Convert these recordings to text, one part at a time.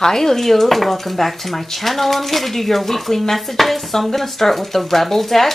Hi Leo, welcome back to my channel. I'm here to do your weekly messages. So I'm going to start with the Rebel deck.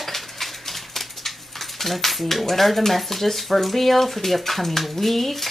Let's see, what are the messages for Leo for the upcoming week?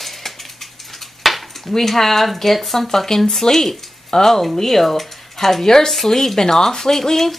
We have get some fucking sleep. Oh, Leo, have your sleep been off lately?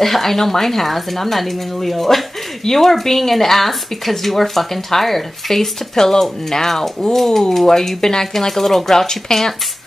I know mine has, and I'm not even Leo. you are being an ass because you are fucking tired. Face to pillow now. Ooh, are you been acting like a little grouchy pants?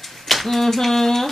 Mm-hmm.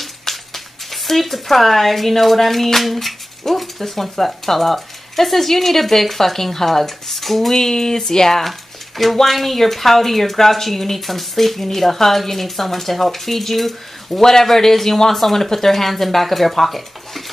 Sleep deprived, you know what I mean? Ooh, this one fell out. It says you need a big fucking hug. Squeeze, yeah. You're whiny, you're pouty, you're grouchy, you need some sleep, you need a hug, you need someone to help feed you. Whatever it is, you want someone to put their hands in back of your pocket.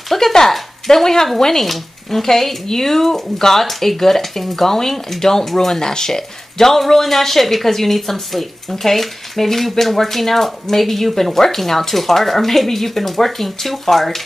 Look at that. Then we have winning. Okay, you got a good thing going. Don't ruin that shit. Don't ruin that shit because you need some sleep. Okay, maybe you've been working out. Maybe you've been working out too hard, or maybe you've been working too hard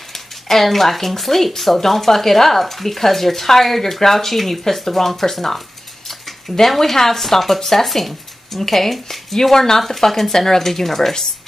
and lacking sleep. So don't fuck it up because you're tired, you're grouchy, and you pissed the wrong person off. Then we have stop obsessing. Okay, you are not the fucking center of the universe.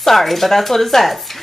Sorry, but that's what it says.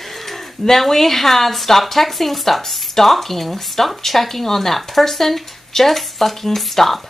Then we have stop texting, stop stalking, stop checking on that person. Just fucking stop.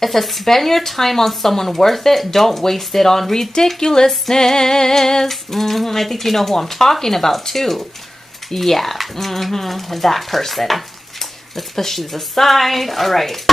It says spend your time on someone worth it. Don't waste it on ridiculousness. Mm -hmm. I think you know who I'm talking about too. Yeah, mm -hmm. that person. Let's push these aside. All right.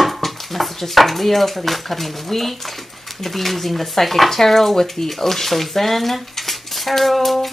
Messages from Leo for the upcoming week. I'm going to be using the Psychic Tarot with the Osho Zen Tarot.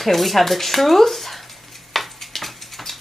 Okay, we have the truth,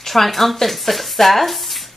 triumphant success,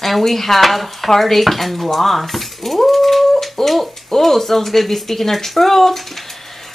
and we have heartache and loss. Ooh, ooh, ooh. Someone's going to be speaking their truth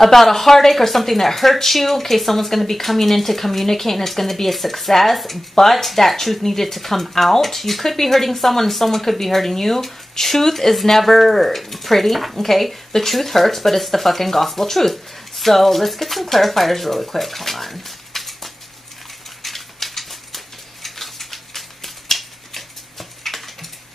about a heartache or something that hurts you. Okay, someone's going to be coming in to communicate and it's going to be a success, but that truth needed to come out. You could be hurting someone someone could be hurting you. Truth is never pretty, okay? The truth hurts, but it's the fucking gospel truth. So let's get some clarifiers really quick. Hold on.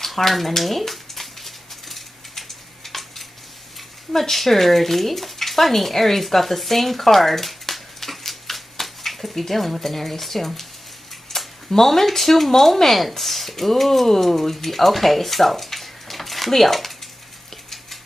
Harmony maturity. Funny, Aries got the same card. Could be dealing with an Aries too. Moment to moment. Ooh, okay, so Leo.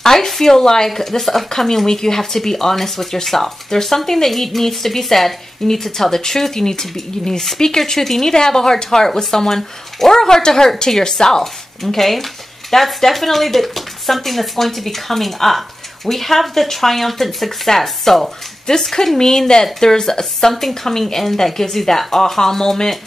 I feel like this upcoming week you have to be honest with yourself. There's something that needs to be said. You need to tell the truth. You need to be you need to speak your truth. You need to have a heart to heart with someone or a heart to heart to yourself, okay? That's definitely the, something that's going to be coming up we have the triumphant success. So this could mean that there's something coming in that gives you that aha moment,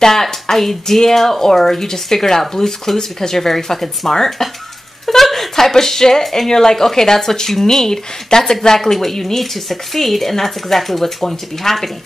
that idea, or you just figured out Blue's Clues because you're very fucking smart. type of shit and you're like okay that's what you need that's exactly what you need to succeed and that's exactly what's going to be happening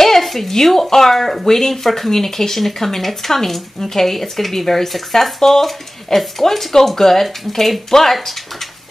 if you are waiting for communication to come in it's coming okay it's going to be very successful it's going to go good okay but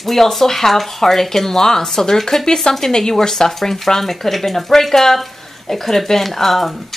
we also have heartache and loss. So there could be something that you were suffering from. It could have been a breakup. It could have been um,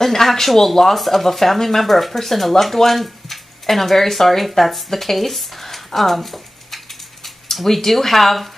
an actual loss of a family member, a person, a loved one. And I'm very sorry if that's the case. Um, we do have,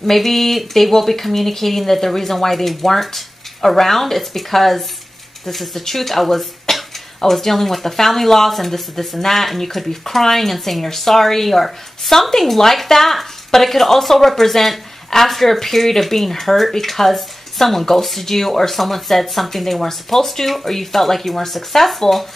maybe they will be communicating that the reason why they weren't around, it's because this is the truth. I was I was dealing with the family loss and this, is this, and that, and you could be crying and saying you're sorry or something like that. But it could also represent after a period of being hurt because someone ghosted you or someone said something they weren't supposed to or you felt like you weren't successful.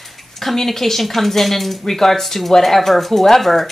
Communication comes in in regards to whatever, whoever,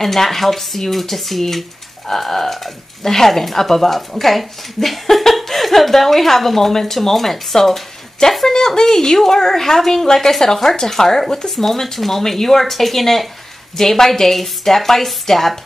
and that helps you to see uh, the heaven up above. Okay. then we have a moment to moment. So definitely you are having, like I said, a heart to heart with this moment to moment. You are taking it day by day, step by step.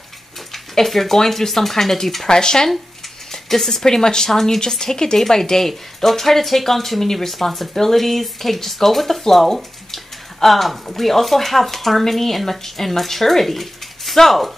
If you're going through some kind of depression, this is pretty much telling you just take it day by day. Don't try to take on too many responsibilities. Okay, just go with the flow. Um, we also have harmony and, mat and maturity. So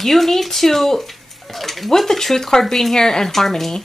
you need to, with the truth card being here and harmony,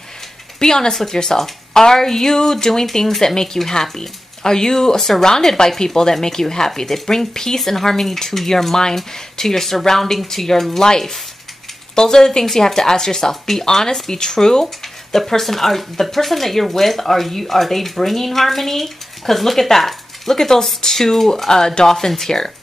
be honest with yourself. Are you doing things that make you happy? Are you surrounded by people that make you happy? That bring peace and harmony to your mind, to your surrounding, to your life? Those are the things you have to ask yourself. Be honest, be true. The person are the person that you're with, are you are they bringing harmony? Cuz look at that. Look at those two uh, dolphins here.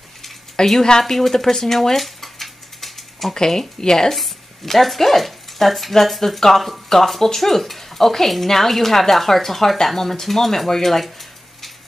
Are you happy with the person you're with? Okay, yes. That's good. That's that's the gospel truth. Okay, now you have that heart to heart, that moment to moment where you're like,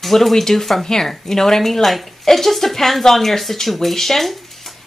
what do we do from here? You know what I mean? Like, it just depends on your situation.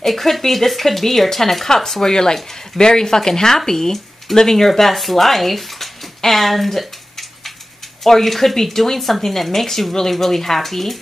It could be, this could be your 10 of cups where you're like very fucking happy, living your best life. And, or you could be doing something that makes you really, really happy.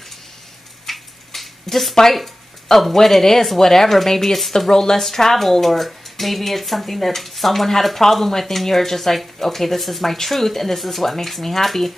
Despite of what it is, whatever. Maybe it's the road less travel or maybe it's something that someone had a problem with and you're just like, okay, this is my truth and this is what makes me happy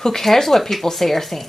who cares what people say or think?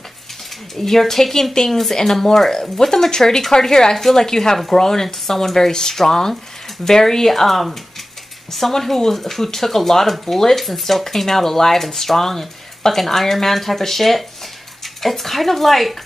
You're taking things in a more with the maturity card here. I feel like you have grown into someone very strong, very um, someone who who took a lot of bullets and still came out alive and strong and fucking Iron Man type of shit. It's kind of like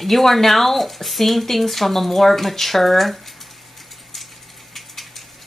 you are now seeing things from a more mature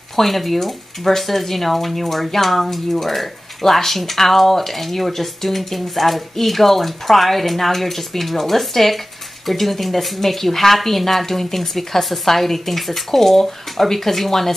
point of view versus you know when you were young you were lashing out and you were just doing things out of ego and pride and now you're just being realistic you're doing things that make you happy and not doing things because society thinks it's cool or because you want to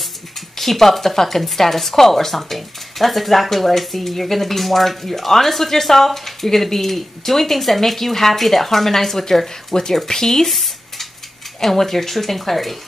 keep up the fucking status quo or something. That's exactly what i see. You're going to be more you're honest with yourself. You're going to be doing things that make you happy that harmonize with your with your peace and with your truth and clarity.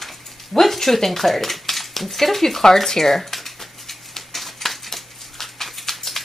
With truth and clarity. Let's get a few cards here.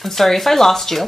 I'm sorry if I lost you.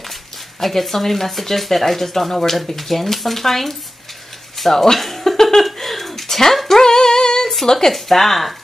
I get so many messages that I just don't know where to begin sometimes. So, temperance, look at that.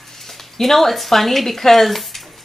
You know, it's funny because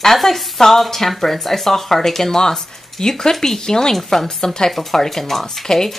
as I saw temperance, I saw heartache and loss. You could be healing from some type of heartache and loss, okay?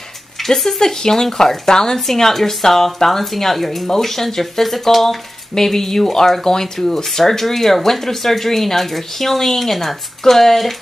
This is the healing card, balancing out yourself, balancing out your emotions, your physical. Maybe you are going through surgery or went through surgery, now you're healing and that's good.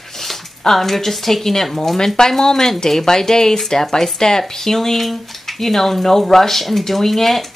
Um, you're just taking it moment by moment, day by day, step by step, healing, you know, no rush in doing it.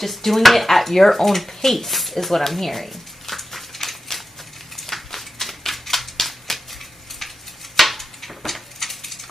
Just doing it at your own pace is what I'm hearing.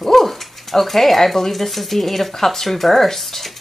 Ooh, okay, I believe this is the Eight of Cups reversed.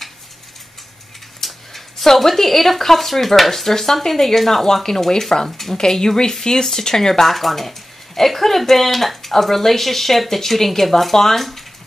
So with the Eight of Cups reversed, there's something that you're not walking away from, okay? You refuse to turn your back on it. It could have been a relationship that you didn't give up on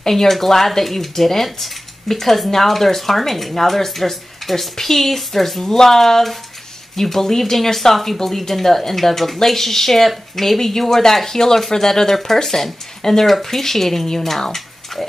and you're glad that you didn't because now there's harmony. Now there's there's there's peace, there's love. You believed in yourself, you believed in the in the relationship. Maybe you were that healer for that other person and they're appreciating you now.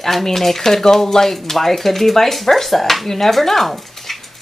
I mean, it could go like why it could be vice versa. You never know.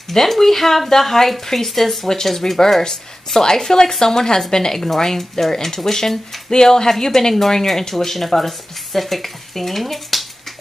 Then we have the high priestess, which is reversed. So I feel like someone has been ignoring their intuition. Leo, have you been ignoring your intuition about a specific thing?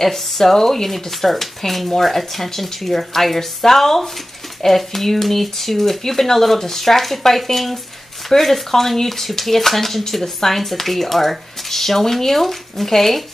If so, you need to start paying more attention to your higher self. If you need to, if you've been a little distracted by things, Spirit is calling you to pay attention to the signs that they are showing you, okay?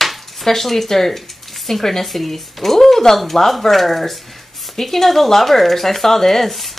Especially if they're synchronicities. Ooh, the lovers. Speaking of the lovers, I saw this.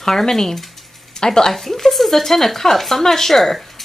Harmony. I, I think this is the Ten of Cups. I'm not sure.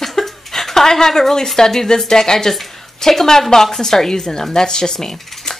I haven't really studied this deck. I just take them out of the box and start using them. That's just me.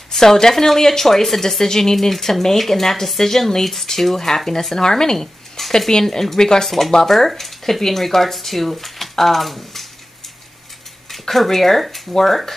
So definitely a choice, a decision you need to make, and that decision leads to happiness and harmony. Could be in, in regards to a lover, could be in regards to um, career, work.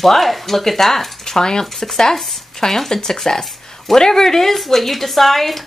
But look at that. Triumph success. Triumphant success. Whatever it is, what you decide,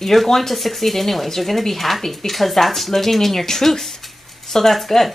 you're going to succeed anyways. You're going to be happy because that's living in your truth. So that's good.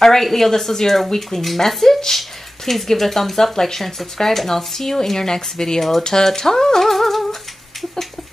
All right, Leo, this was your weekly message. Please give it a thumbs up, like, share, and subscribe, and I'll see you in your next video. Ta-ta!